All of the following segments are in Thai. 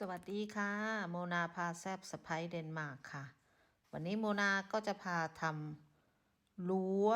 สวัสดีค่ะ โมนาพาแซบสไปเดนมาร์กค่ะ วันนี้โมนาก็จะพาทำรั้ว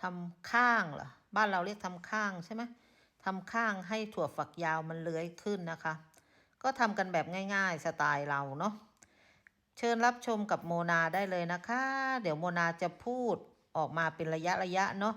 ทำข้างเหรอบ้านเราเรียกทำข้างใช่ไหมทำข้างให้ถั่วฝักยาวมันเลื้อยขึ้นนะคะ ก็ทำกันแบบง่ายๆสไตล์เราเนาะเชิญรับชมกับโมนาได้เลยนะคะ เดี๋ยวโมนาจะพูดออกมาเป็นระยะระยะเนาะ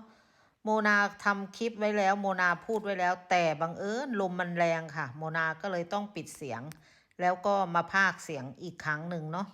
โมนาทำคลิปไว้แล้ว โมนาพูดไว้แล้ว แต่บังเอิญลมมันแรงค่ะ โมนาก็เลยต้องปิดเสียง แล้วก็มาพากเสียงอีกครั้งหนึ่งเนาะ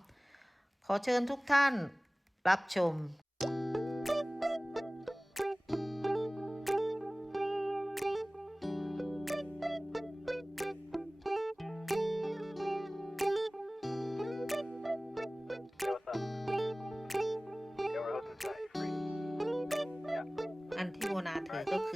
ขอเชิญทุกท่านรับชม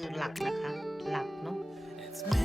คือหลักนะคะ หลักเนาะ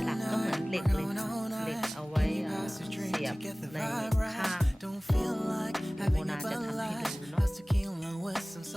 หลักก็เหมือนเหล็กเลยค่ะเหล็กเอาไว้เอ่อเสียบในข้างโมนาจะทำให้ดูเนาะ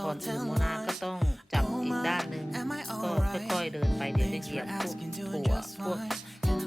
ก่อนอื่นโมนาก็ต้องจับอีกด้านหนึ่งก็ค่อยๆเดินไปเดี๋ยวจะเหยียบพวกถั่วพวกเอ่อ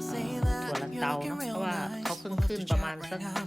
ถั่วลันเตาเนาะเพราะว่าเขาเพิ่งขึ้นประมาณสักสัก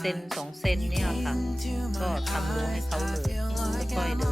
เซนสองเซนเนี่ยค่ะ ก็ทำรูให้เขาเลยค่อยๆเดิน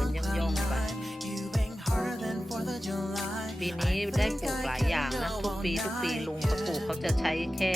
ปีนี้ได้ปลูกหลายอย่างนะทุกปีทุกปีลุงก็ปลูกเขาจะใช้แค่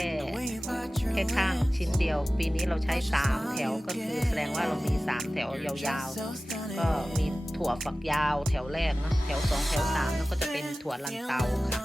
แค่ข้างชิ้นเดียว ปีนี้เราใช้สามแถวก็คือแสดงว่าเรามีสามแถวยาวๆ ก็มีถั่วฝักยาวแถวแรกนะแถวสองแถวสามแล้วก็จะเป็นถั่วลันเตาค่ะ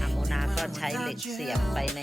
อาโมนาก็ใช้เหล็กเสียบไปใน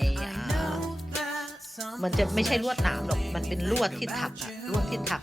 มันจะไม่ใช่ลวดหนามหรอกมันเป็นลวดที่ถักอะลวดที่ถัก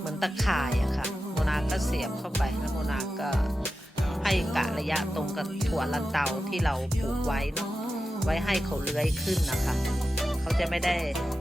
เหมือนตะข่ายอะค่ะโมนาก็เสียบเข้าไปแล้วโมนาก็ ระยะตรงกับถั่วลันเตาที่เราปลูกไว้เนาะไว้ให้เขาเลื้อยขึ้นนะคะ เขาจะไม่ได้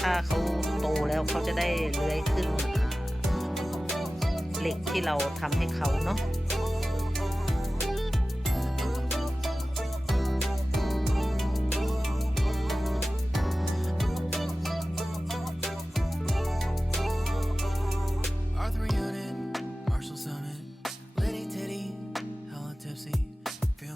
ถ้าเขาโตแล้วเขาจะได้เลื้อยขึ้นเหล็กที่เราทำให้เขาเนาะ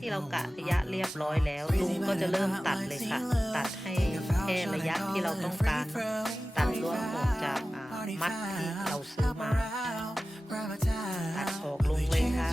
ที่เรากะระยะเรียบร้อยแล้วลุงก็จะเริ่มตัดเลยค่ะ ตัดให้แค่ระยะที่เราต้องการ ตัดล้วนออกจากมัดที่เราซื้อมา ตัดออกลงเลยค่ะ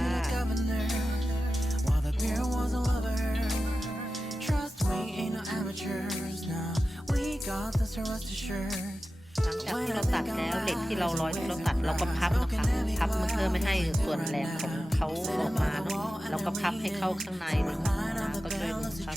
หลังจากที่เราตัดแล้วเหล็กที่เราร้อยที่เราตัดเราก็พับนะคะ พับมันเพื่อไม่ให้ส่วนแหลมของ เขาออกมาเนาะเราก็พับให้เข้าข้างในเลยค่ะนะก็ช่วยลุงพับ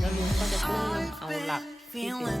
แล้วลุงก็จะเริ่มเอาหลักที่เป็น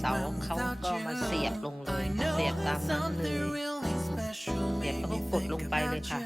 เสาเขาก็มาเสียบลงเลยเสียบตามนั้นเลยเสียบแล้วก็กดลงไปเลยค่ะ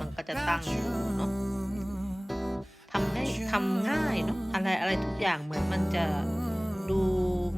มันก็จะตั้งเนาะทำได้ทำง่ายเนาะอะไรอะไรทุกอย่างเหมือนมันจะดู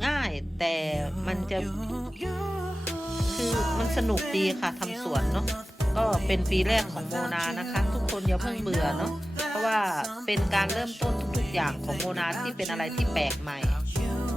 ง่าย แต่มันจะคือมันสนุกดีค่ะทำสวนเนาะ ก็เป็นปีแรกของโมนานะคะ ทุกคนอย่าเพิ่งเบื่อเนาะเพราะว่าเป็นการเริ่มต้นทุกๆอย่างของโมนาที่เป็นอะไรที่แปลกใหม่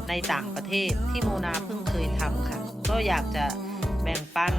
ในต่างประเทศที่โมนาเพิ่งเคยทำค่ะ ก็อยากจะแบ่งปัน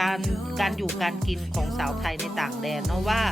การการอยู่การกินของสาวไทยในต่างแดนเนาะว่า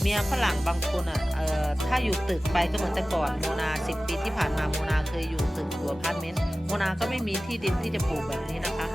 เมียฝรั่งบางคนอะเอ่อถ้าอยู่ตึกไปก็เหมือนแต่ก่อนโมนาสิปีที่ผ่านมาโมนาเคยอยู่ตึกอยู่อพาร์ตเมนต์โมนาก็ไม่มีที่ดินที่จะปลูกแบบนี้นะคะ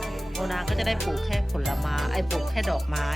นาก็จะได้ปลูกแค่ผลไม้ไอ้ปลูกแค่ดอกไม้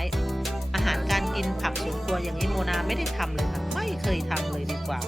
อาหารการกินผักสวนครัวอย่างนี้โมนาไม่ได้ทำเลยค่ะไม่เคยทำเลยดีกว่า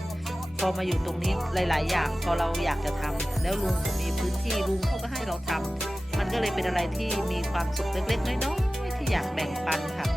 พอมาอยู่ตรงนี้หลาย ๆ อย่างพอเราอยากจะทำแล้วลุงมีพื้นที่ลุงเขาก็ให้เราทำมันก็เลยเป็นอะไรที่มีความสุขเล็ก ๆ น้อยๆที่อยากแบ่งปันค่ะ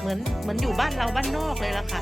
เหมือนเหมือนอยู่บ้านเราบ้านนอกเลยละค่ะ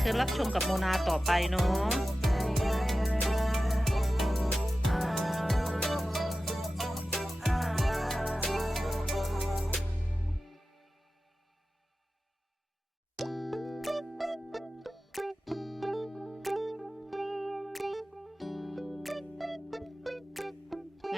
เชิญรับชมกับโมนาต่อไปเนาะ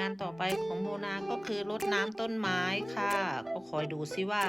านต่อไปของโมนาก็คือรดน้ำต้นไม้ค่ะ ก็คอยดูซิว่า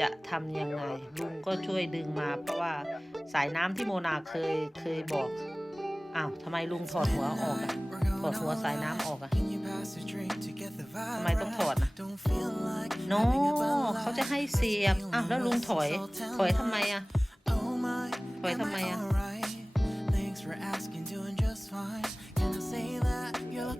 จะทำยังไงลุงก็ช่วยดึงมา เพราะว่าสายน้ำที่โมนาเคยเคยบอกอ้าวทำไมลุงถอดหัวออกอะถอดหัวสายน้ำออกอะทำไมต้องถอดนะโนเขาจะให้เสียบอ้าวแล้วลุงถอย ถอยทำไมอะถอยทำไมอะ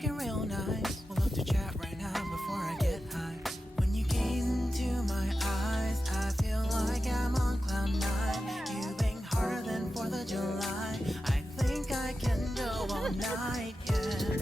looking real nice? We'll love to chat right now before I get high. When you gaze into my eyes, I feel like I'm on cloud nine. You bang harder than Fourth of July. I think I can go all night, yeah.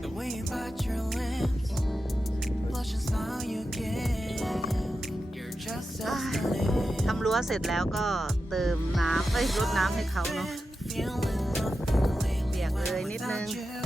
The way you bite your lips, blush and smile you give. You're just so stunning. ทำรั้วเสร็จแล้วก็เติมน้ำเอ้ยรดน้ำให้เขาเนาะเปียกเลยนิดนึง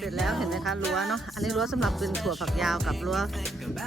เสร็จแล้วเห็นไหมคะรั้วเนาะอันนี้รั้วสำหรับเป็นถั่วฝักยาวกับรั้ว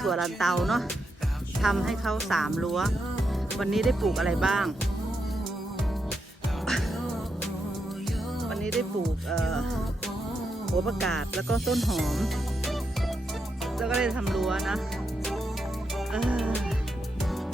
ถั่วลันเตาเนาะทำให้เขาสามรั้ว วันนี้ได้ปลูกอะไรบ้าง วันนี้ได้ปลูกเอ่อหัวประกาศแล้วก็ต้นหอม แล้วก็ได้ทำรั้วนะ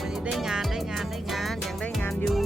วันนี้ได้งานได้งานได้งานยังได้งานอยู่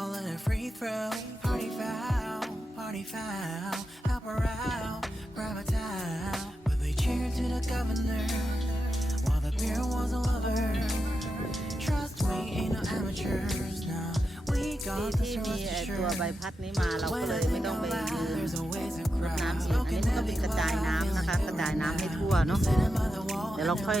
ที่มีไอ้ surrender ตัวใบพัดนี้มาเราก็เลยไม่ต้องไปยืน There's always a รด crowd น้ำอีกอันนี้มันก็เป็นกระจายน้ำนะคะ กระจายน้ำให้ทั่วเนาะ sitting by the wall. เดี๋ยวเราค่อย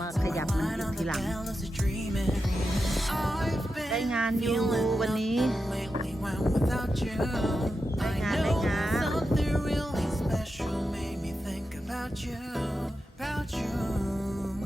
มาขยับมันอีกทีหลัง Endless dreaming. I've ได้ been งานอยู่วันนี้ lately when without you. ได้ I งานได้ know งาน something really special made me think about you, about you,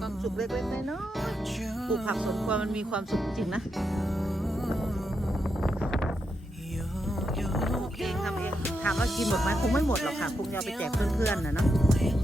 ความสุขเล็กๆน้อย about you. ๆปลูกผักสวนครัวมันมีความสุขจริงนะ เองทำเองถามว่ากินหมดไหมคงไม่หมดหรอกค่ะคงจะเอไปแจกเพื่อนๆนะเนาะ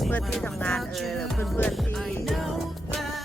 เพื่อนที่ทำงานเออเพื่อนๆที่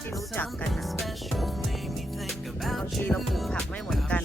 ที่รู้จักกันนะบางทีเราปลูกผักไม่เหมือนกัน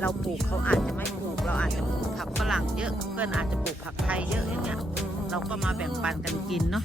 เราปลูกเขาอาจจะไม่ปลูก เราอาจจะปลูกผักฝรั่งเยอะเพื่อนอาจจะปลูกผักไทยเยอะอย่างเงี้ยเราก็มาแบ่งปันกันกินเนาะ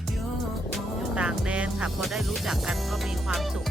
อยู่ต่างแดนค่ะพอได้รู้จักกันก็มีความสุข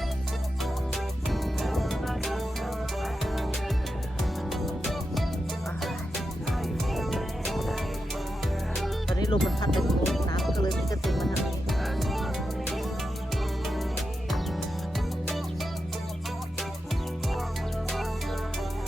ลมมันพัดไปตรงน้น้ำก็เลยมันกระเซ็นมาทางนี้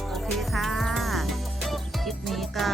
โอเคค่ะ คลิปนี้ก็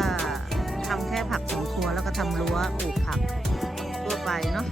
ทำแค่ผักสวนครัวแล้วก็ทำรั้วปลูกผักทั่วไปเนาะ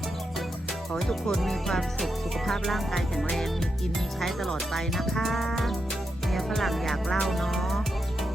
ขอให้ทุกคนมีความสุขสุขภาพร่างกายแข็งแรงมีกินมีใช้ตลอดไปนะคะแม่ยฝรั่งอยากเล่าเนาะ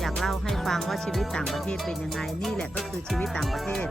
อยากเล่าให้ฟังว่าชีวิตต่างประเทศเป็นยังไง นี่แหละก็คือชีวิตต่างประเทศ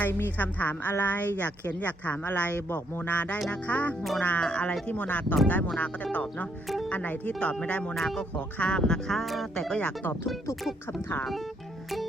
ใครมีคำถามอะไร อยากเขียนอยากถามอะไรบอกโมนาได้นะคะ โมนาอะไรที่โมนาตอบได้โมนาก็จะตอบเนาะอันไหนที่ตอบไม่ได้โมนาก็ขอข้ามนะคะ แต่ก็อยากตอบทุกๆคำถาม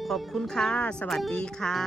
ขอบคุณค่ะ สวัสดีค่ะ